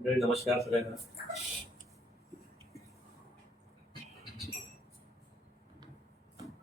मंडळी नमस्कार सगळ्यांना.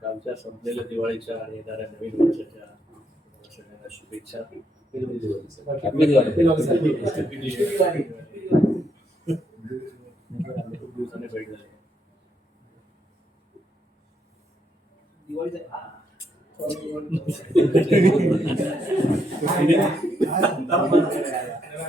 कालच्या संपलेल्या दिवाळीच्या आणि येणाऱ्या नवीन वर्षाच्या सगळ्यांना शुभेच्छा.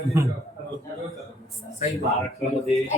Happy झाली महाराष्ट्रामध्ये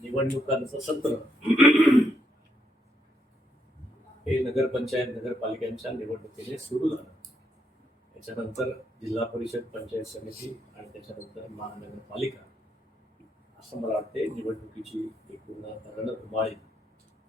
निवडणुकांचं सत्र. हे नगरपंचायत नगरपालिकांच्या निवडणुकीने सुरू झालं. त्याच्यानंतर जिल्हा परिषद पंचायत समिती आणि त्याच्यानंतर महानगरपालिका. असं मला वाटते निवडणुकीची एकूण रणधुमाळी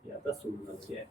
ही आता सुरू झालेली आहे.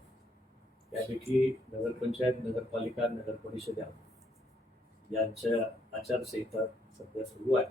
त्यापैकी नगरपंचायत नगरपालिका नगर परिषदा यांच्या आचारसंहिता सध्या सुरू आहे.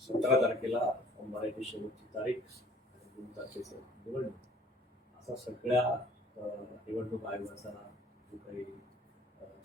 सतरा तारखेला मराठी शेवटची तारीख आणि दोन तारखेचं निवडणूक. असा सगळ्या निवडणूक आयोगाचा जो काही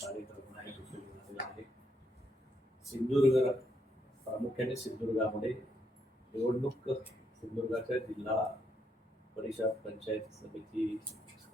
कार्यक्रम आहे तो सुरू झालेला आहे सिंधुदुर्ग प्रामुख्याने सिंधुदुर्गामध्ये निवडणूक सिंधुदुर्गाच्या जिल्हा परिषद पंचायत समिती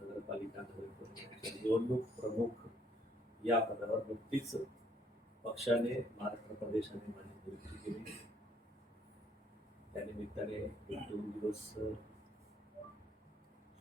नगरपालिका नगर निवडणूक प्रमुख या पदावर नुकतीच पक्षाने महाराष्ट्र प्रदेशाने माझी नियुक्ती केली. त्यानिमित्ताने एक दोन दिवस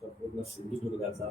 संपूर्ण सिंधुदुर्गाचा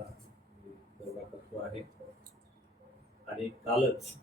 दौरा करतो आहे. आणि कालच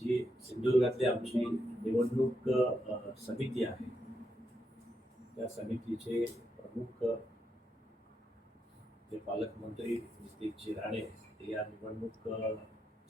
जी सिंधुदुर्गातली आमची निवडणूक समिती आहे त्या समितीचे प्रमुख जे पालकमंत्री नितीनजी राणे ते या निवडणूक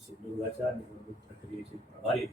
सिंधुदुर्गाच्या निवडणूक प्रक्रियेचे प्रभारी.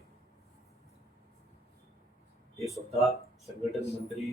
ते स्वतः संघटन मंत्री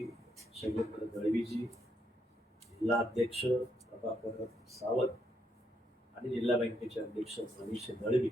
शैलेंद्र दळवीजी जिल्हा अध्यक्ष प्रभाकर सावंत आणि जिल्हा बँकेचे अध्यक्ष मनीष दळवी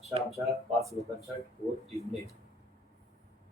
अशा आमच्या पाच लोकांच्या कोर टीमने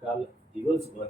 काल दिवसभर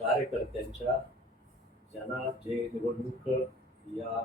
कार्यकर्त्यांच्या ज्यांना जे निवडणूक या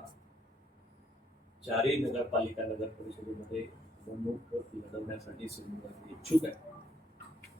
चारही नगरपालिका नगर परिषदेमध्ये निवडणूक लढवण्यासाठी सिंधुदुर्गात इच्छुक आहे.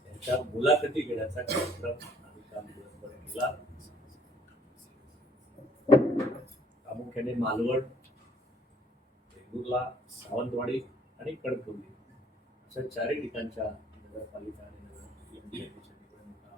त्यांच्या मुलाखती घेण्याचा कार्यक्रम आम्ही काल दिवसभर केला. प्रामुख्याने मालवण वेंगुर्ला सावंतवाडी आणि कणकवली अशा चारही ठिकाणच्या नगरपालिका आणि नगर निवडणुका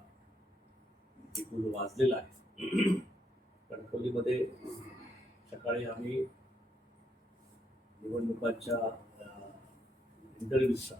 बिगुल वाजलेला आहे. कणकवलीमध्ये सकाळी आम्ही निवडणुकांच्या इंटरव्ह्यूजचा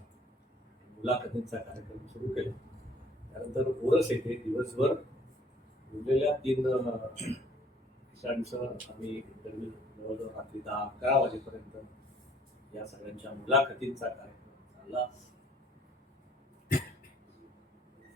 मुलाखतींचा कार्यक्रम सुरू केला. त्यानंतर ओरस येथे दिवसभर उरलेल्या तीन अ, आम्ही इंटरव्ह्यू जवळजवळ रात्री दहा अकरा वाजेपर्यंत या सगळ्यांच्या मुलाखतींचा कार्यक्रम झाला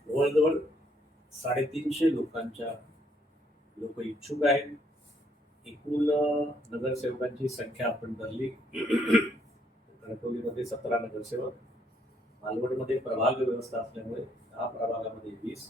जवळजवळ साडेतीनशे लोकांच्या लोक इच्छुक आहेत. एकूण नगरसेवकांची संख्या आपण धरली. कणकवलीमध्ये सतरा नगरसेवक मालवणमध्ये प्रभाग व्यवस्था असल्यामुळे दहा प्रभागामध्ये वीस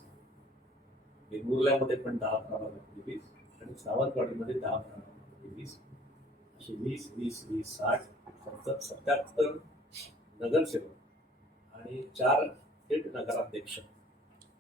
वेंगुर्ल्यामध्ये पण दहा प्रभागामध्ये वीस आणि सावंतवाडीमध्ये दहा प्रभागामध्ये वीस. अशी वीस वीस वीस साठ सत्तर सत्याहत्तर नगरसेवक आणि चार थेट नगराध्यक्ष.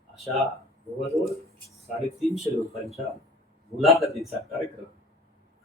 अशा जवळजवळ साडेतीनशे लोकांच्या मुलाखतीचा कार्यक्रम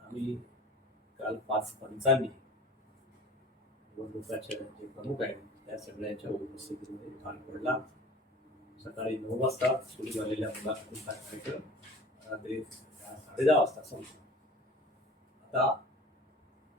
आम्ही काल पाच पंचांनी निवडणुकाच्या जे प्रमुख आहेत त्या सगळ्यांच्या उपस्थितीमध्ये पार पडला. सकाळी नऊ वाजता सुरू झालेल्या मुलाखतींचा कार्यक्रम रात्री साडे दहा वाजता संपला. आता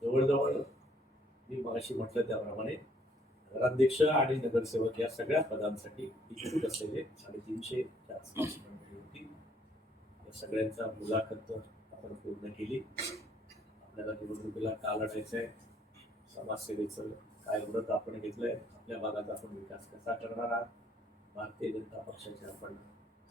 जवळजवळ मी मगाशी म्हटलं त्याप्रमाणे नगराध्यक्ष आणि नगरसेवक या सगळ्या पदांसाठी इच्छुक असलेले साडेतीनशे आसपास होती. या सगळ्यांचा मुलाखत आपण पूर्ण केली. आपल्याला निवडणुकीला काल अडायचं आहे समाजसेवेचं काय व्रत आपण घेतलंय आपल्या भागाचा आपण विकास कसा करणार आहात? भारतीय जनता पक्षाचे आपण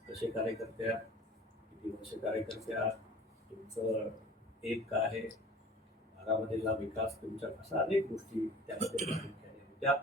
कसे कार्यकर्ते आहात? किती वर्ष कार्यकर्ते आहात? तुमचं एक काय आहे? भागामधला विकास तुमच्या कसा अनेक गोष्टी त्यामध्ये प्रामुख्याने होत्या.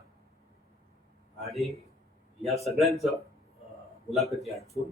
आणि या सगळ्यांचं मुलाखती आठवून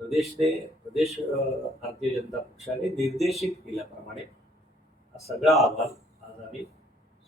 प्रदेशने प्रदेश भारतीय जनता पक्षाने निर्देशित केल्याप्रमाणे हा सगळा अहवाल आज आम्ही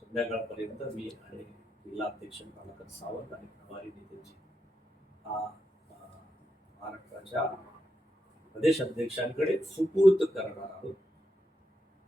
संध्याकाळपर्यंत मी आणि जिल्हाध्यक्ष प्रभाकर सावंत आणि प्रभारी नेत्यांची हा महाराष्ट्राच्या प्रदेश अध्यक्षांकडे सुपूर्द करणार आहोत.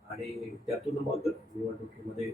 आणि त्यातून मग निवडणुकीमध्ये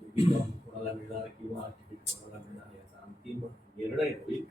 कोणाला मिळणार किंवा कोणाला मिळणार याचा अंतिम निर्णय होईल.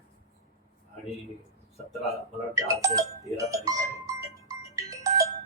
आणि सतरा मला वाटतं आज तेरा तारीख आहे.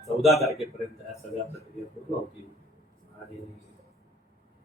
चौदा तारखेपर्यंत या सगळ्या प्रक्रिया पूर्ण होतील. आणि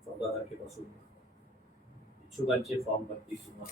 चौदा तारखेपासून इच्छुकांचे फॉर्म भरती किंवा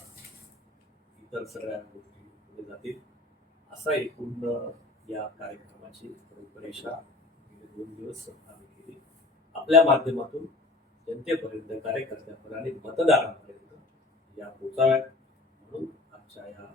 इतर सगळ्या गोष्टी पुढे जातील. असा एकूण या कार्यक्रमाची रूपरेषा गेले दोन दिवस आम्ही केली. आपल्या माध्यमातून जनतेपर्यंत कार्यकर्त्यापर्यंत आणि मतदारांपर्यंत या पोचाव्यात. म्हणून आमच्या या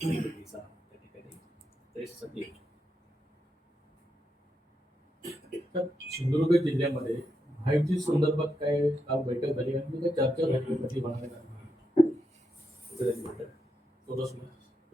त्या ठिकाणी ते संदेश तर सिंधुदुर्ग जिल्ह्यामध्ये महायुती संदर्भात काय काल बैठक झाली आणि काय चर्चा झाली कधी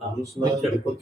हा, अनुस्वार दीपक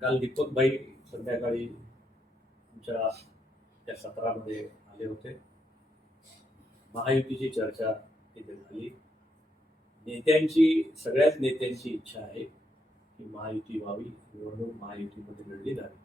काल दीपकबाई संध्याकाळी आमच्या त्या सत्रामध्ये आले होते. महायुतीची चर्चा तिथे झाली. नेत्यांची सगळ्याच नेत्यांची इच्छा आहे. ही महायुती व्हावी निवडणूक महायुतीमध्ये लढली जावी.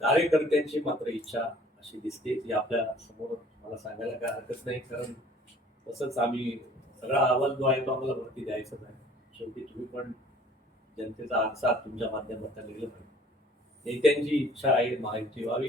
कार्यकर्त्यांची मात्र इच्छा अशी दिसते की आपल्यासमोर मला सांगायला काय हरकत नाही कारण तसंच आम्ही सगळा अहवाल जो आहे तो आम्हाला भरती द्यायचाच आहे शेवटी तुम्ही पण जनतेचा आरसा तुमच्या माध्यमातून लिहिलं पाहिजे. नेत्यांची इच्छा आहे महायुती व्हावी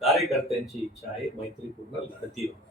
कार्यकर्त्यांची इच्छा आहे मैत्रीपूर्ण लढती व्हावी.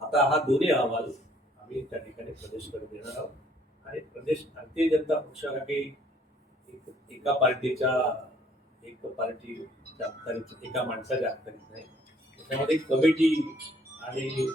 आता हा दोन्ही अहवाल आम्ही त्या ठिकाणी प्रदेशकडे देणार आहोत. आणि म्हणजे प्रदेश भारतीय जनता पक्षासाठी एक- एका पार्टीच्या एक पार्टीच्या अखत्यारीत एका माणसाच्या अखत्यारीत नाही. त्याच्यामध्ये कमिटी आणि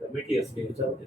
कमिटी असते याच्यामध्ये.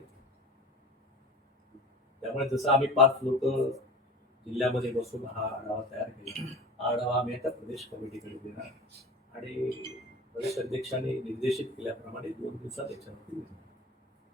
त्यामुळे जसं आम्ही पाच लोक जिल्ह्यामध्ये बसून हा आढावा तयार केला हा आढावा आम्ही आता प्रदेश कमिटीकडे देणार. आणि प्रदेश अध्यक्षांनी निर्देशित केल्याप्रमाणे दोन दिवसात याच्यावरती निर्णय.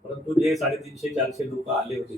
परंतु जे साडेतीनशे चारशे लोक आले होते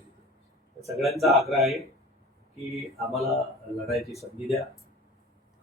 सगळ्यांचा आग्रह आहे की आम्हाला लढायची संधी द्या.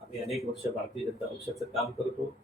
आम्ही अनेक वर्ष भारतीय जनता पक्षाचं काम करतो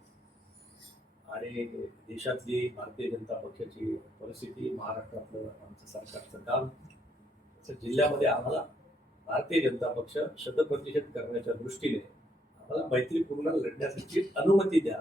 आणि देशातली भारतीय जनता पक्षाची परिस्थिती महाराष्ट्रातलं आमचं सरकारचं काम तसं जिल्ह्यामध्ये आम्हाला भारतीय जनता पक्ष शतप्रतिशत करण्याच्या दृष्टीने आम्हाला मैत्रीपूर्ण लढण्यासाठी अनुमती द्या.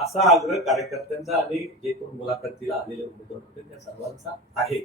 असा आग्रह कार्यकर्त्यांचा आणि जे कोण मुलाखतीला आलेले उमेदवार होते त्या सर्वांचा आहे.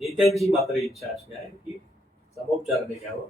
नेत्यांची मात्र इच्छा अशी आहे की समोपचाराने घ्यावं.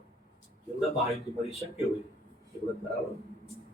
जेवढं महायुतीमध्ये म्हणजे शक्य होईल. तेवढं करावं.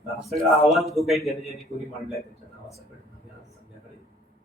हा सगळा आवाज जो काही ज्याने ज्यांनी कोणी मांडलाय त्यांच्या नावासकट आम्ही आज संध्याकाळी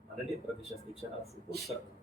माननीय प्रदेश अध्यक्षांना सुपूर्द करतो.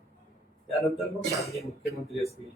त्यानंतर मग माननीय मुख्यमंत्री असतील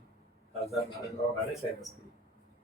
खासदार नारायणराव राणे साहेब असतील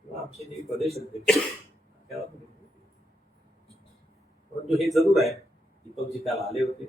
किंवा आमचे जे प्रदेश अध्यक्ष त्यावर परंतु हे जरूर आहे. दीपकजी काल आले होते.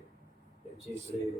त्यांची इकडे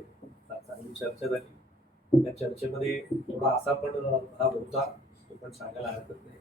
चांगली चर्चा झाली. त्या चर्चेमध्ये थोडा असा पण भाग होता तो पण सांगायला हरकत नाही.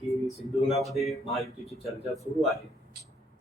की सिंधुदुर्गामध्ये महायुतीची चर्चा सुरू आहे.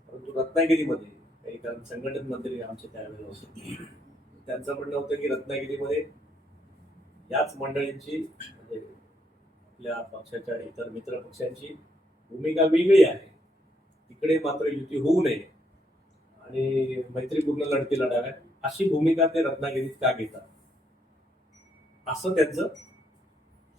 परंतु रत्नागिरीमध्ये काही कारण संघटन मंत्री आमचे त्यावेळेला होते. त्यांचं म्हणणं होतं की रत्नागिरीमध्ये याच मंडळींची म्हणजे आपल्या पक्षाच्या इतर मित्र पक्षांची भूमिका वेगळी आहे. तिकडे मात्र युती होऊ नये. आणि मैत्रीपूर्ण लढती लढाव्यात अशी भूमिका ते रत्नागिरीत का घेतात? असं त्यांचं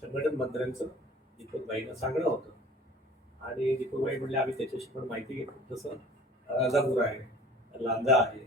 संघटन मंत्र्यांचं दीपकबाईंना सांगणं होतं. आणि दीपकबाई म्हणले आम्ही त्याच्याशी पण माहिती घेतो. तसं राजापूर आहे लांजा आहे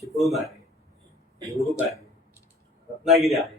चिपळूण आहे निवडणूक आहे रत्नागिरी आहे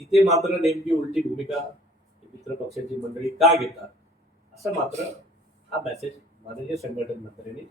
इथे मात्र नेमकी उलटी भूमिका मित्र पक्षाची मंडळी का घेतात? असं मात्र हा मेसेज माननीय संघटन मंत्र्यांनी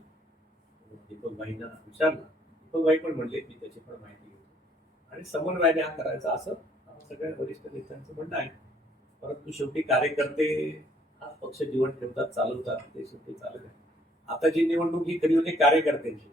दीपकबाईंना विचारलं. दीपकबाई पण म्हणले की त्याची पण माहिती घेतो. आणि समन्वयाने हा करायचा. असं सगळ्या वरिष्ठ नेत्यांचं म्हणणं आहे. परंतु शेवटी कार्यकर्ते हा पक्ष जीवन ठेवतात चालवतात ते शेवटी चालत आहे आता जी निवडणूक ही कधी होते कार्यकर्त्यांची.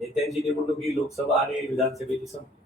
नेत्यांची निवडणूक ही लोकसभा आणि विधानसभेची संपली.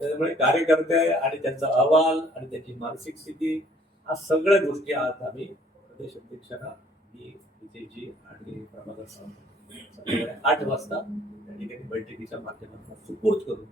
त्यामुळे कार्यकर्ते आणि त्यांचा अहवाल आणि त्यांची मानसिक स्थिती हा सगळ्या गोष्टी आज आम्ही प्रदेश अध्यक्षांना मी विजयजी आणि प्रभाकर सावंत आठ वाजता त्या ठिकाणी बैठकीच्या माध्यमातून सुपूर्द करू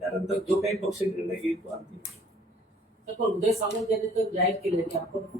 त्यानंतर जो काही पक्ष निर्णय घेईल तो पण उदय सामंत यांनी तर जाहीर केलं की आपण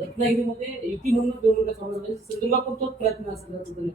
रत्नागिरीमध्ये युती म्हणून निवडणुका चालू झाल्या सिंधुदुर्गात पण तोच प्रयत्न असेल.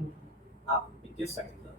हा मी तेच सांगितलं.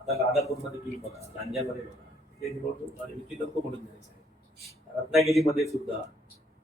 आता राधापूरमध्ये तुम्ही बघा लांज्यामध्ये बघा ते निवडणूक आणि युती नको म्हणून द्यायचं आहे. रत्नागिरीमध्ये सुद्धा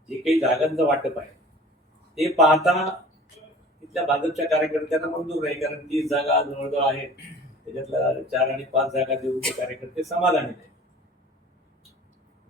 जे काही जागांचं वाटप आहे ते पाहता तिथल्या भाजपच्या कार्यकर्त्यांना मंजूर नाही कारण तीस जागा जवळजवळ आहेत. त्याच्यातल्या चार आणि पाच जागा देऊन ते कार्यकर्ते समाधानी नाही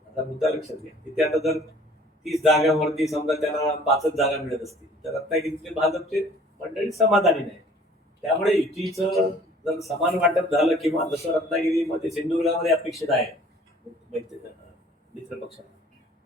आता मुद्दा लक्षात घ्या. तिथे आता जर तीस जागांवरती समजा त्यांना पाचच जागा मिळत असतील तर रत्नागिरीतले भाजपचे मंडळी समाधानी नाही त्यामुळे युतीचं जर समान वाटप झालं किंवा जसं रत्नागिरीमध्ये सिंधुदुर्गामध्ये अपेक्षित आहे मैत्री- मित्र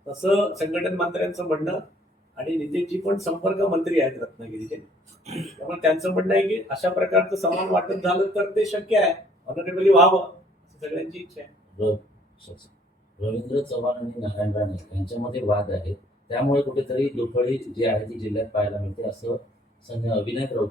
तसं संघटन मंत्र्यांचं म्हणणं आणि नितीनजी पण संपर्क मंत्री आहेत रत्नागिरीचे. त्यामुळे त्यांचं म्हणणं आहे की अशा प्रकारचं समान वाटप झालं तर ते शक्य आहे. ऑनरेबली व्हावं सगळ्यांची इच्छा आहे. रवींद्र चव्हाण आणि नारायण राणे यांच्यामध्ये वाद आहे. त्यामुळे कुठेतरी दुफळी जी आहे ती जिल्ह्यात पाहायला मिळते असं विनायक राऊत.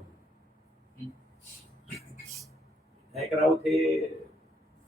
विनायक राऊत हे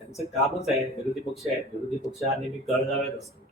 त्यांचं कामच आहे विरोधी पक्ष आहे. विरोधी पक्ष हा नेहमी कळगाव्यात असतो.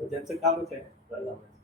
त्यांचं कामच आहे कळगाव्यात.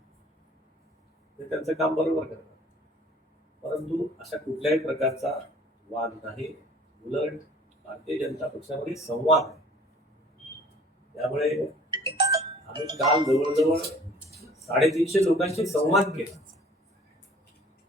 ते त्यांचं काम बरोबर करतात. परंतु अशा कुठल्याही प्रकारचा वाद नाही. उलट भारतीय जनता पक्षामध्ये संवाद आहे. त्यामुळे आम्ही काल जवळजवळ साडेतीनशे लोकांशी संवाद केला.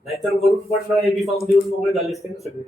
नाहीतर वरून पण एबी फॉर्म देऊन मोकळे झाले असते ना सगळे.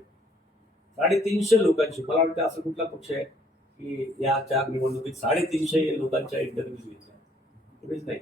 साडेतीनशे लोकांशी मला वाटतं असं कुठला पक्ष आहे की या चार निवडणुकीत साडेतीनशे लोकांच्या इंटरव्ह्यू घेतल्या. कुठेच नाही.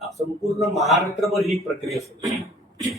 संपूर्ण महाराष्ट्रभर ही प्रक्रिया सुरू आहे.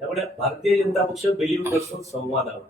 त्यामुळे भारतीय जनता पक्ष बिलीव्ह करतो संवादावर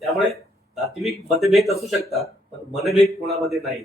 त्यामुळे तात्विक मतभेद असू शकतात पण मनभेद कोणामध्ये नाही.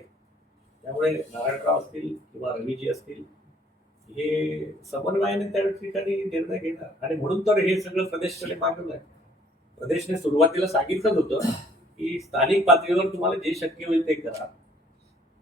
त्यामुळे नारायणराव असतील किंवा रवीजी असतील हे समन्वयाने त्या ठिकाणी निर्णय घेणार. आणि म्हणून तर हे सगळं प्रदेशकडे मागवलं आहे. प्रदेशने सुरुवातीला सांगितलंच होतं की स्थानिक पातळीवर तुम्हाला जे शक्य होईल ते करा.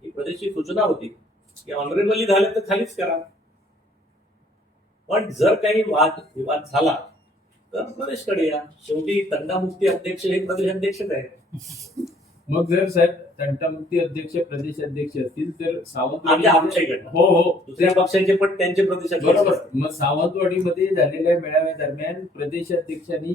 ही प्रदेशची सूचना होती. ऑनरेबली झालं तर खालीच करा. पण जर काही वाद विवाद झाला तर प्रदेशकडे या शेवटी तंडामुक्ती अध्यक्ष हे प्रदेश अध्यक्षच आहे मग जर साहेब तंटामुक्ती अध्यक्ष प्रदेश अध्यक्ष असतील तर सावंतवाडी हो हो. दुसऱ्या पक्षांचे पण त्यांचे प्रदेश बरोबर. मग सावंतवाडीमध्ये झालेल्या मेळाव्यादरम्यान प्रदेश अध्यक्षांनी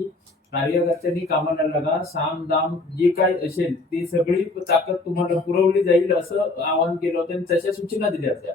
कार्यकर्त्यांनी कामाला लागा साम दाम जे काय असेल ती सगळी ताकद तुम्हाला पुरवली जाईल असं आवाहन केलं होतं आणि तशा सूचना दिल्या होत्या.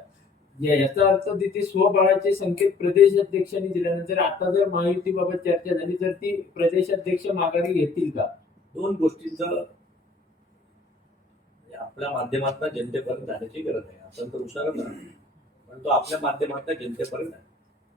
याचा अर्थ तिथे स्वबळाचे संकेत प्रदेश अध्यक्षांनी दिल्यानंतर आता जर महायुतीबाबत चर्चा झाली तर ती प्रदेश अध्यक्ष माघारी घेतील का? दोन गोष्टींचं आपल्या माध्यमातून जनतेपर्यंत जाण्याची गरज आहे. आपण तर हुशारच पण तो आपल्या माध्यमातून जनतेपर्यंत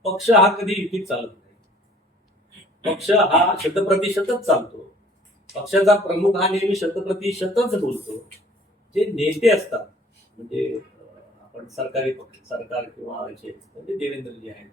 पक्ष हा कधी युतीत चालत नाही. पक्ष हा शतप्रतिशतच चालतो. पक्षाचा प्रमुख हा नेहमी शतप्रतिशतच बोलतो. जे नेते असतात म्हणजे आपण सरकारी पक्ष सरकार किंवा याचे म्हणजे देवेंद्रजी आहेत.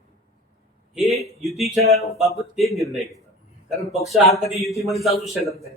हे युतीच्या बाबत ते निर्णय घेतात. कारण पक्ष हा कधी युतीमध्ये चालू शकत नाही.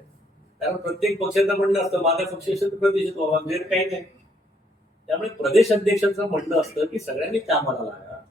कारण प्रत्येक पक्षाचं म्हणणं असतं माझा पक्ष शतप्रतिशत व्हावा गैर काही नाही. त्यामुळे प्रदेश अध्यक्षाचं म्हणणं असतं की सगळ्यांनी कामाला लागा.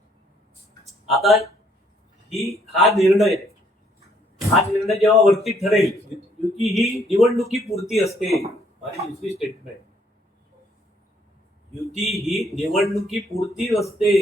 आता ही हा निर्णय हा निर्णय जेव्हा वरती ठरेल युती ही निवडणुकीपुरती असते माझी दुसरी स्टेटमेंट युती ही निवडणुकीपुरती असते.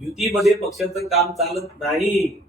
युतीमध्ये पक्षाचं काम चालत नाही.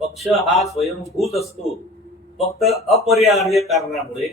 पक्ष हा स्वयंभूत असतो. फक्त अपरिहार्य कारणामुळे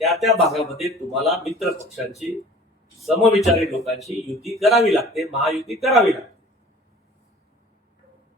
त्या त्या भागामध्ये तुम्हाला मित्र पक्षांची समविचारी लोकांची युती करावी लागते महायुती करावी लागते.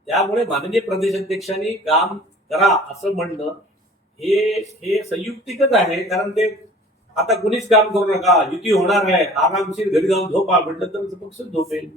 त्यामुळे माननीय प्रदेशाध्यक्षांनी काम करा असं म्हणणं हे हे संयुक्तिकच आहे कारण ते आता कुणीच काम करू नका युती होणार आहे आरामशीर घरी जाऊन झोपा म्हटलं तर पक्ष झोपेल.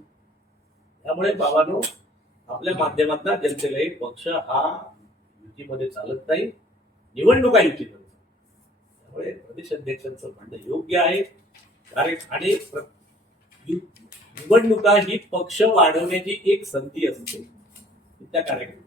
त्यामुळे बाबांनो आपल्या माध्यमातून जनतेला एक पक्ष हा युतीमध्ये चालत नाही निवडणुका युतीमध्ये. त्यामुळे प्रदेश अध्यक्षांचं म्हणणं योग्य आहे कारण आणि निवडणुका ही पक्ष वाढवण्याची एक संधी असते. त्या कार्यक्रमात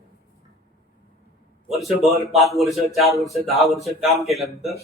वर्षभर पाच वर्ष चार वर्ष दहा वर्ष काम केल्यानंतर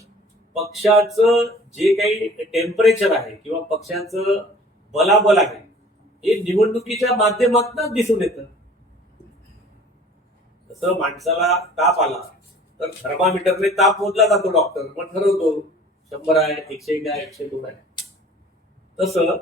पक्षाचं जे काही टेम्परेचर आहे किंवा पक्षाचं बलाबल आहे हे निवडणुकीच्या माध्यमातून दिसून येतं. जसं माणसाला ताप आला तर थर्मामीटरने ताप मोजला जातो डॉक्टर मग ठरवतो शंभर आहे एकशे एक आहे एकशे दोन आहे. तसं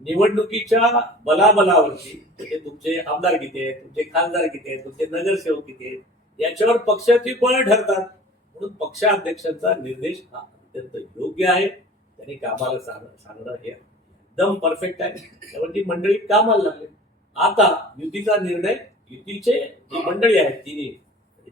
निवडणुकीच्या बलाबलावरती म्हणजे तुमचे आमदार किती आहेत तुमचे खासदार किती आहेत तुमचे नगरसेवक किती आहेत याच्यावर पक्षाची बळ ठरतात. म्हणून पक्षाध्यक्षांचा निर्देश हा अत्यंत योग्य आहे. त्यांनी कामाला सांग सांगणं हे एकदम परफेक्ट आहे. त्यामुळे ती मंडळी कामाला लागली. आता युतीचा निर्णय युतीचे जी मंडळी आहेत तिन्ही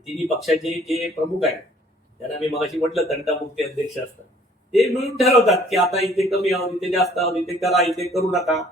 तिन्ही पक्षाचे जे प्रमुख आहेत त्यांना मी मगाशी म्हटलं तंटामुक्ती अध्यक्ष असतात. ते मिळून ठरवतात की आता इथे कमी आहोत इथे जास्त आहोत इथे करा इथे करू नका.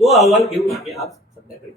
तो अहवाल घेऊन आम्ही आज संध्याकाळी.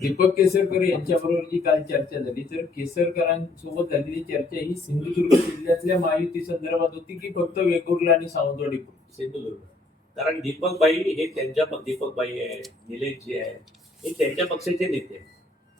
दीपक केसरकर यांच्याबरोबर जी काल चर्चा झाली तर केसरकरांसोबत झालेली चर्चा ही सिंधुदुर्ग जिल्ह्यातल्या महायुती संदर्भात होती की फक्त वेंगुर्ला आणि सावंतवाडी सिंधुदुर्ग कारण दीपक बाई हे त्यांच्या दीपक बाई आहे निलेश जे आहे हे त्यांच्या पक्षाचे नेते.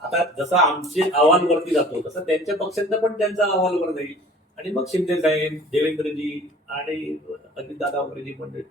आता जसा आमचे अहवाल वरती जातो तसं त्यांच्या पक्षातनं पण त्यांचा अहवाल वर जाईल आणि मग शिंदे साहेब देवेंद्रजी आणि अजितदादा वगैरे जी मंडळी.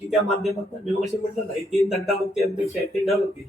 की त्या माध्यमातून मी मग म्हटलं नाही तीन तंटामुक्ती अध्यक्ष आहेत ते ठरवतील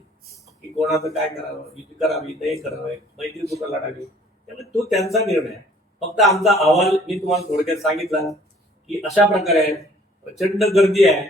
की कोणाचं काय करावं युती करावी ते करावं मैत्री कुठं लढावी. त्यामुळे तो त्यांचा निर्णय आहे. फक्त आमचा अहवाल मी तुम्हाला थोडक्यात सांगितला की अशा प्रकारे आहे. प्रचंड गर्दी आहे.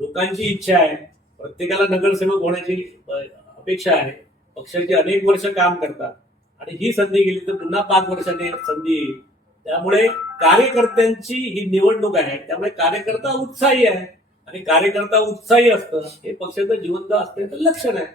लोकांची इच्छा आहे. प्रत्येकाला नगरसेवक होण्याची अपेक्षा आहे. पक्षाचे अनेक वर्ष काम करतात. आणि ही संधी गेली तर पुन्हा पाच वर्षाने संधी येईल. त्यामुळे कार्यकर्त्यांची ही निवडणूक आहे त्यामुळे कार्यकर्ता उत्साही आहे. आणि कार्यकर्ता उत्साही असतं हे पक्षाचं जिवंत असण्याचं लक्षण आहे.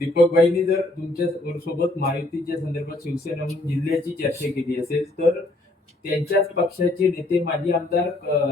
दीपकबाईंनी जर तुमच्यासोबत महायुतीच्या संदर्भात शिवसेना म्हणून जिल्ह्याची चर्चा केली असेल तर त्यांच्याच पक्षाचे नेते माजी आमदार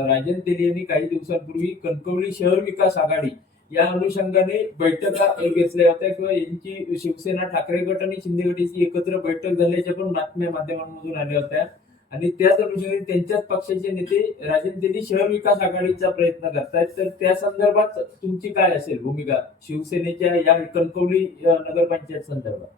राजन तेली यांनी काही दिवसांपूर्वी कणकवली शहर विकास आघाडी या अनुषंगाने बैठका घेतल्या होत्या किंवा यांची शिवसेना ठाकरे गट आणि शिंदे गटाची एकत्र बैठक झाल्याच्या पण बातम्या माध्यमांमधून आल्या होत्या. आणि त्याच अनुषंगाने त्यांच्याच पक्षाचे नेते राजेंद्र तेली शहर विकास आघाडीचा प्रयत्न करतायत. तर त्या संदर्भात तुमची काय असेल भूमिका? शिवसेनेच्या या कणकवली नगरपंचायत संदर्भात.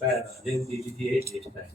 काय राजेंद्रजी जी हे ज्येष्ठ आहे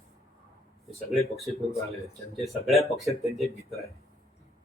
ते सगळे पक्षप्रमुख आले आहेत. त्यांचे सगळ्या पक्षात त्यांचे मित्र आहेत.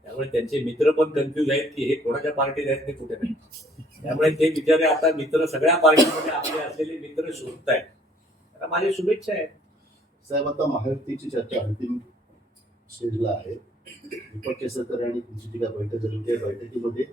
त्यामुळे त्यांचे मित्र पण कन्फ्युज आहेत की हे कोणाच्या पार्टीत आहेत ते कुठे नाही. त्यामुळे ते बिचारे आता मित्र सगळ्या पार्टीमध्ये आपले असलेले मित्र शोधतायत. तर माझी शुभेच्छा आहे. साहेब आता महायुतीची चर्चा अंतिम स्टेजला आहे. दीपक केसरकर आणि तुमची जी काय बैठक झाली त्या बैठकीमध्ये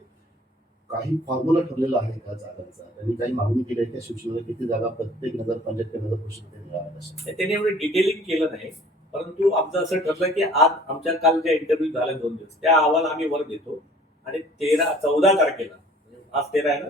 काही फॉर्म्युला ठरलेला आहे का जागांचा? त्यांनी काही मागणी केली आहे त्या शिवसेनेला? किती जागा प्रत्येक नगरपंचायत किंवा नगर परिषदेत त्यांनी एवढं डिटेलिंग केलं नाही परंतु आमचं असं ठरलं की आज आमच्या काल ज्या इंटरव्ह्यू झाल्या दोन दिवस त्या अहवाल आम्ही वर देतो आणि तेरा चौदा तारखेला म्हणजे आज तेरा आहे ना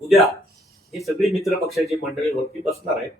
उद्या ही सगळी मित्र पक्षाची मंडळी वरती बसणार आहेत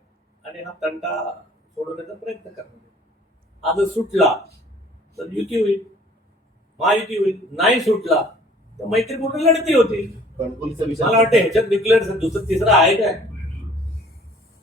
आणि हा तंटा सोडवण्याचा प्रयत्न करणार आहे. आज सुटला तर युती होईल महायुती होईल नाही सुटला तर मैत्रीपूर्ण लढती कणकवलीचा मला वाटतं ह्याच्यात डिक्लेअर दुसरं तिसरं आहे काय?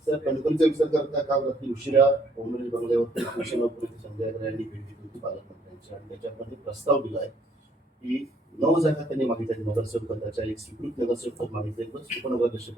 सर विचार करता रात्री उशिरा काँग्रेस बंगल्यावरती शिवसेनापुरी संजय राय यांनी भेट घेतली होती पालकमंत्र्यांची आणि त्याच्यामध्ये प्रस्ताव दिलाय की नऊ जागा त्यांनी मागितल्या नगरसेवक पदाच्या एक स्वीकृत नगरसेवक पद मागितले पद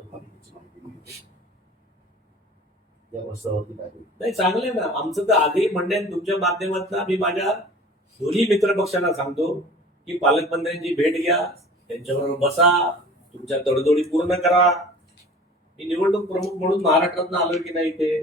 मागितल्याची माहिती या प्रस्तावावरती काय नाही चांगलं आहे ना. आमचं तर आधी म्हणणे तुमच्या माध्यमातून मी माझ्या दोन्ही मित्र पक्षांना सांगतो की पालकमंत्र्यांची भेट घ्या त्यांच्याबरोबर बसा तुमच्या तडजोडी पूर्ण करा. मी निवडणूक प्रमुख म्हणून महाराष्ट्रातून आलो की नाही ते?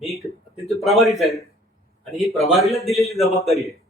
मी तिथे प्रभारीच आहे. आणि ही प्रभारीला दिलेली जबाबदारी आहे.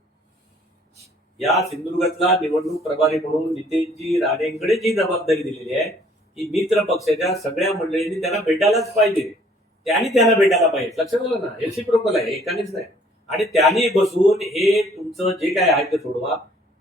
या सिंधुदुर्गातला निवडणूक प्रभारी म्हणून नितेशजी राणेंकडे जी जबाबदारी दिलेली आहे की मित्र पक्षाच्या सगळ्या मंडळींनी त्यांना भेटायलाच पाहिजे. त्यांनी त्यांना भेटायला पाहिजे. लक्षात आलं ना? रेसिप्रोकल आहे एकानेच नाही. आणि त्यांनी बसून हे तुमचं जे काय आहे ते सोडवा.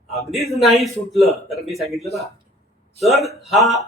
अगदीच नाही सुटलं तर मी सांगितलं ना. तर हा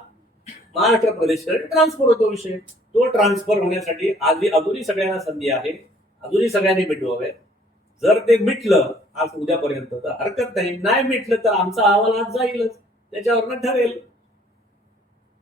महाराष्ट्र प्रदेशकडे ट्रान्सफर होतो विषय. तो ट्रान्सफर होण्यासाठी आधी अजूनही सगळ्यांना संधी आहे. अजूनही सगळ्यांनी मिटवावे जर ते मिटलं आज उद्यापर्यंत तर हरकत नाही. नाही मिटलं तर आमचा अहवाल आज जाईलच. त्याच्यावरनं ठरेल.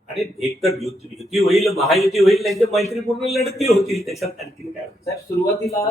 आणि एक तर युती होईल महायुती होईल नाही तर मैत्रीपूर्ण लढती होतील त्याच्यात आणखी काय साहेब सुरुवातीला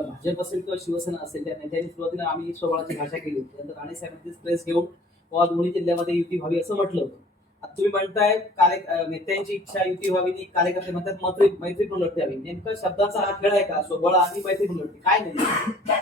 भाजप असेल किंवा शिवसेना असेल त्या नेत्यांनी सुरुवातीला आम्ही स्वबळाची भाषा केली होती. नंतर राणे साहेबांनी प्रेस घेऊन व दोन्ही जिल्ह्यामध्ये युती व्हावी असं म्हटलं होतं. आता तुम्ही म्हणताय कार्य नेत्यांची इच्छा युती व्हावी आणि कार्यकर्ते म्हणतात मैत्री मैत्रीपूर्ण लढती हवी नेमका शब्दाचा हा खेळ आहे का? स्वबळ आणि मैत्रीपूर्ण लढती काय नाही?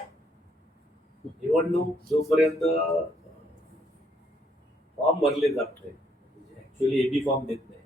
निवडणूक जोपर्यंत फॉर्म भरले जात नाही ऍक्च्युली एबी फॉर्म देत नाही.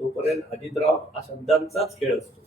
तोपर्यंत अजितराव हा शब्दांचाच खेळ असतो.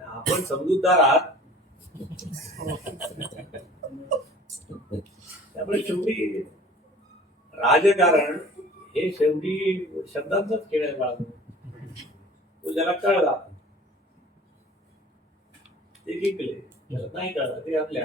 आपण समजूतदार आहात. त्यामुळे शेवटी राजकारण हे शेवटी शब्दांचाच खेळ आहे बाळा. तो ज्याला कळला ते जिंकले. नाही कळलं ते आपले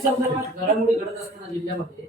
संदर्भात घडामोडी घडत असताना जिल्ह्यामध्ये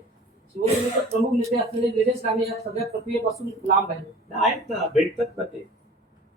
शिवसेनेचे प्रमुख नेते असलेले निलेश राणे या सगळ्या प्रक्रियेपासून लांब आहेत. आहेत ना भेटतात ना ते.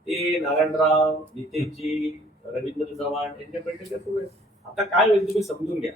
ते नारायणराव नितेशजी रवींद्र चव्हाण यांच्या बैठका सुरू आहेत आता काय होईल तुम्ही समजून घ्या.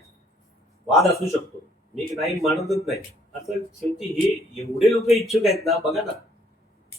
वाद असू शकतो. मी नाही म्हणतच नाही. असं शेवटी हे एवढे लोक इच्छुक आहेत ना बघा ना.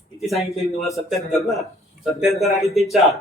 किती सांगितले तुम्हाला? सत्याहत्तर ना? सत्याहत्तर आणि ते चार.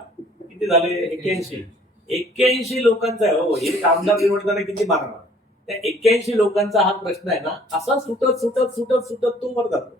किती झाले? एक्क्याऐंशी. एक्क्याऐंशी. लोकांचा आहे हो. एक आमदार निवडताना किती मारणार? त्या एक्क्याऐंशी लोकांचा हा प्रश्न आहे ना असा सुटत सुटत सुटत सुटत तो वर जातो.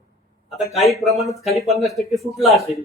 आता काही प्रमाणात खाली पन्नास टक्के सुटला असेल.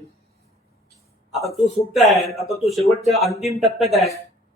आता तो सुटताय आता तो शेवटच्या अंतिम टप्प्यात आहे.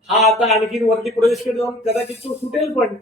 हा आता आणखीन वरती प्रदेशकडे जाऊन कदाचित तो सुटेल पण.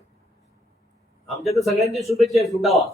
आमच्या तर सगळ्यांच्या शुभेच्छा आहे सुटावा.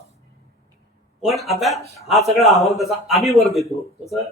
पण आता हा सगळा अहवाल जसा आम्ही वर देतो तसं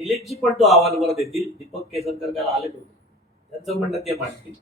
निलेशजी पण तो अहवाल वर देतील. दीपक केसरकर काल आले होते त्यांचं म्हणणं ते मांडतील.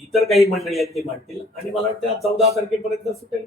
इतर काही मंडळी आहेत ते मांडतील. आणि मला वाटतं चौदा तारखेपर्यंत सुटेल.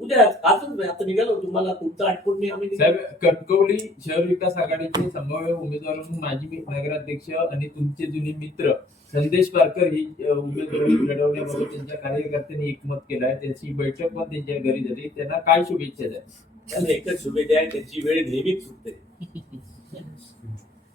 उद्या अजून आता निघालो. तुम्हाला तुमचं आठवण मी आम्ही. साहेब कणकवली शहर विकास आघाडीचे संभाव्य उमेदवार म्हणून माजी नगराध्यक्ष आणि तुमचे जुने मित्र संदेश पारकर ही उमेदवारी लढवण्याबाबत त्यांच्या कार्यकर्त्यांनी एकमत केलं आहे. त्याची बैठक पण त्यांच्या घरी झाली. त्यांना काय शुभेच्छा द्या त्यांना एकच शुभेच्छा आहे त्यांची वेळ नेहमीच चुकते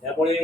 त्यामुळे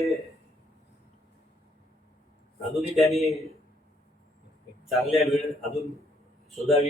अजूनही त्यांनी चांगल्या वेळ अजून शोधावी.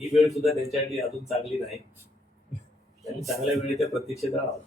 ही वेळ सुद्धा त्यांच्यासाठी अजून चांगली नाही. त्यांनी चांगल्या वेळेच्या प्रतीक्षेत राहावं.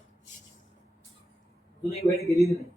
अजूनही वेळ गेलेली नाही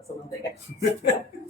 असं म्हणताय काय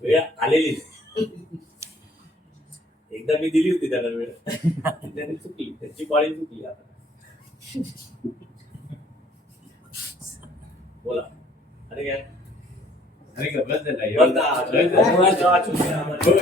वेळ आलेली. एकदा मी दिली होती त्याला वेळ. त्यांनी चुकली. त्यांची पाळी चुकली आता. बोला. काय? झाला एवढं-. हो.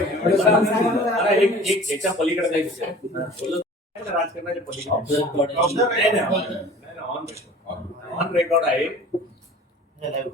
अरे, एक एक याच्या पलीकडे विषय. बोलत ना, राजकारणाच्या पलीकडे. ऑन रेकॉर्ड आहे.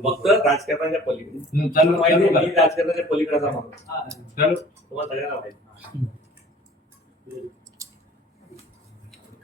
फक्त राजकारणाच्या पलीकडे. चालू माहिती मी राजकारणाच्या पलीकडेचा माणूस. चालू. तुम्हाला सगळ्यांना माहिती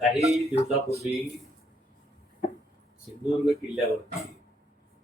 काही दिवसापूर्वी सिंधुदुर्ग किल्ल्यावरती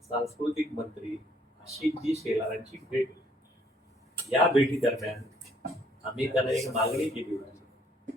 सांस्कृतिक मंत्री आशिषजी शेलारांची भेट या भेटी दरम्यान आम्ही त्यांना एक मागणी केली होती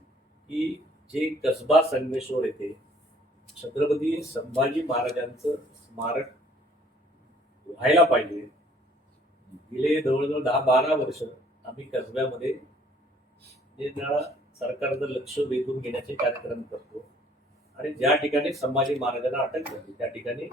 की जे कसबा संगमेश्वर येथे छत्रपती संभाजी महाराजांचं स्मारक व्हायला पाहिजे गेले जवळजवळ दहा बारा वर्ष आम्ही कसब्यामध्ये निरनिराळा सरकारचं लक्ष वेधून घेण्याचे कार्यक्रम करतो. आणि ज्या ठिकाणी संभाजी महाराजांना अटक झाली त्या ठिकाणी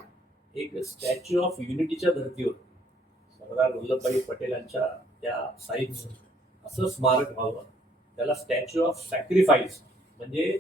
एक स्टॅच्यू ऑफ युनिटीच्या धर्तीवर सरदार वल्लभभाई पटेलांच्या त्या साईज असं स्मारक व्हावं. त्याला स्टॅच्यू ऑफ सॅक्रिफाईस म्हणजे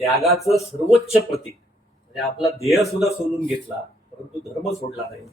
त्यागाचं सर्वोच्च प्रतीक. म्हणजे आपला ध्येय सुद्धा सोडून घेतला परंतु धर्म सोडला नाही.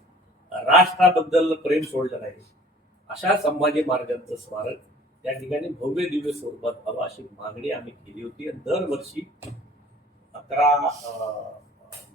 राष्ट्राबद्दल प्रेम सोडलं नाही. अशा संभाजी महाराजांचं स्मारक त्या ठिकाणी भव्य दिव्य स्वरूपात व्हावं अशी मागणी आम्ही केली होती. आणि दरवर्षी अकरा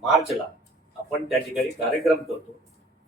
मार्चला आपण त्या ठिकाणी कार्यक्रम करतो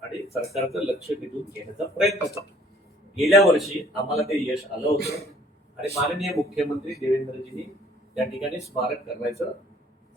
आणि सरकारचं लक्ष वेधून घेण्याचा प्रयत्न करतो. गेल्या वर्षी आम्हाला ते यश आलं होतं आणि माननीय मुख्यमंत्री देवेंद्रजींनी त्या ठिकाणी स्मारक करण्याचं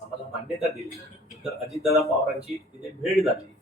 आम्हाला मान्यता दिली. नंतर अजितदादा पवारांची तिथे भेट झाली.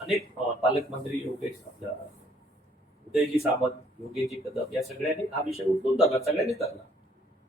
अनेक पालकमंत्री योगेश आपल्या उदयजी सामंत योगेजी कदम या सगळ्यांनी हा विषय उचलून धरला सगळ्यांनी धरला.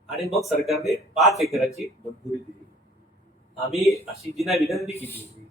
आणि मग सरकारने पाच एकराची मंजुरी दिली. आम्ही अशी जिना विनंती केली होती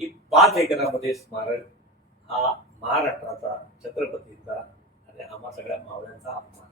की पाच एकरामध्ये स्मारक हा महाराष्ट्राचा छत्रपतींचा आणि आम्हा सगळ्या मावळ्यांचा अपमान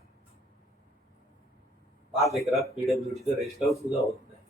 पाच एकरात पीडब्ल्यूडीचं रेस्ट हाऊस सुद्धा होत नाही.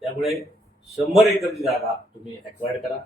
त्यामुळे शंभर एकरची जागा तुम्ही अक्वायर करा.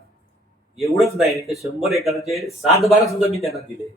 एवढंच नाही तर शंभर एकराचे सात बारा सुद्धा मी त्यांना दिले.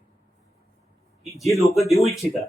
की जी लोक देऊ इच्छितात.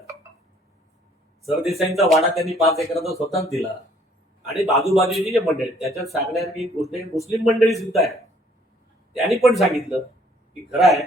सरदेसाईंचा वाडा त्यांनी पाच एकराचा स्वतःच दिला. आणि बाजूबाजूची जे मंडळी त्याच्यात सांगण्यासारखी गोष्ट आहे, मुस्लिम मंडळी सुद्धा आहे. त्यांनी पण सांगितलं की खरं आहे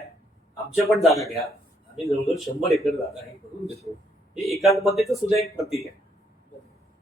आमच्या पण जागा घ्या. आम्ही जवळजवळ शंभर एकर जागा हे करून देतो. हे एकात्मतेचं सुद्धा एक प्रतीक आहे.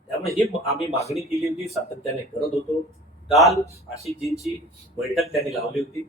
त्यामुळे ही आम्ही मागणी केली होती सातत्याने करत होतो. काल आशिषजींची बैठक त्यांनी लावली होती.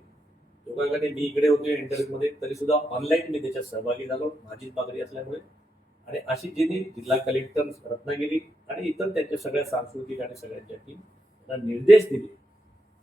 लोकांकडे मी इकडे होते इंटरव्ह्यू मध्ये तरी सुद्धा ऑनलाईन मी त्याच्यात सहभागी झालो माझीच मागणी असल्यामुळे. आणि आशिषजींनी जिल्हा कलेक्टर रत्नागिरी आणि इतर त्यांच्या सगळ्या सांस्कृतिक आणि सगळ्यांच्या टीम यांना निर्देश दिले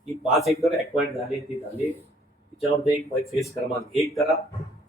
की पाच एकर अक्वायर्ड झाले ते झाले. त्याच्यामध्ये एक फेस क्रमांक एक करा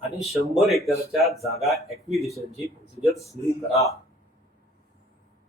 आणि शंभर एकरच्या जागा ॲक्विजिशनची प्रोसिजर सुरू करा.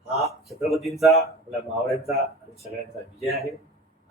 हा छत्रपतींचा आपल्या मावळ्यांचा आणि सगळ्यांचा विजय आहे.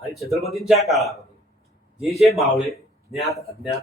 आणि छत्रपतींच्या काळामध्ये जे जे मावळे ज्ञात अज्ञात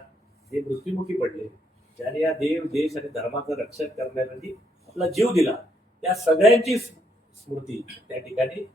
जे मृत्युमुखी पडले ज्याने या देव देश आणि धर्माचं रक्षण करण्यासाठी आपला जीव दिला त्या सगळ्यांची स्मृती त्या ठिकाणी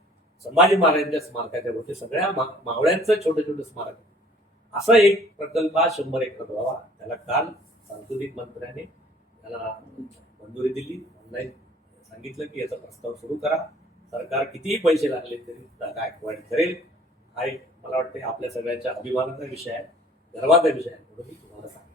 संभाजी महाराजांच्या स्मारकाच्या होते सगळ्या मा- मावळ्यांचं छोटं छोटं स्मारक. असा एक प्रकल्प हा शंभर एकर व्हावा. त्याला काल सांस्कृतिक मंत्र्याने त्याला मंजुरी दिली. ऑनलाईन सांगितलं की याचा प्रस्ताव सुरू करा. सरकार कितीही पैसे लागले तरी जागा करेल. हा एक मला वाटते आपल्या सगळ्यांच्या अभिमानाचा विषय आहे गर्वाचा विषय आहे म्हणून मी तुम्हाला सांगेन.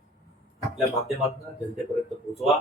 आपल्या माध्यमातून जनतेपर्यंत पोहोचवा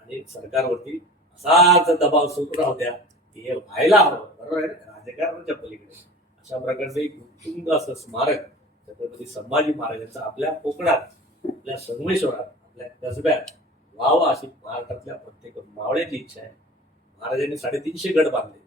आणि सरकारवरती असाच दबाव सुरू राहू द्या की हे व्हायला हवं. बरोबर आहे राजकारणाच्या पलीकडे. अशा प्रकारचं एक उत्तुंग असं स्मारक छत्रपती संभाजी महाराजांचं आपल्या कोकणात आपल्या संगमेश्वरात आपल्या कसब्यात व्हावं अशी महाराष्ट्रातल्या प्रत्येक मावळ्याची इच्छा आहे. महाराजांनी साडेतीनशे गड बांधले.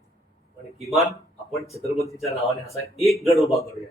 पण किमान आपण छत्रपतीच्या नावाने असा एक गड उभा करूया.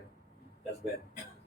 कसब्यात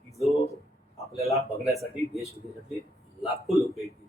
की जो आपल्याला बघण्यासाठी देश विदेशातले लाखो लोक येतील.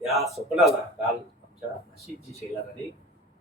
त्या स्वप्नाला काल आमच्या नाशिकची शेलाराने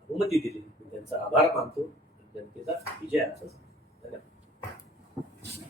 अनुमती दिली. मी त्यांचा आभार मानतो. जनतेचा विजय असं धन्यवाद.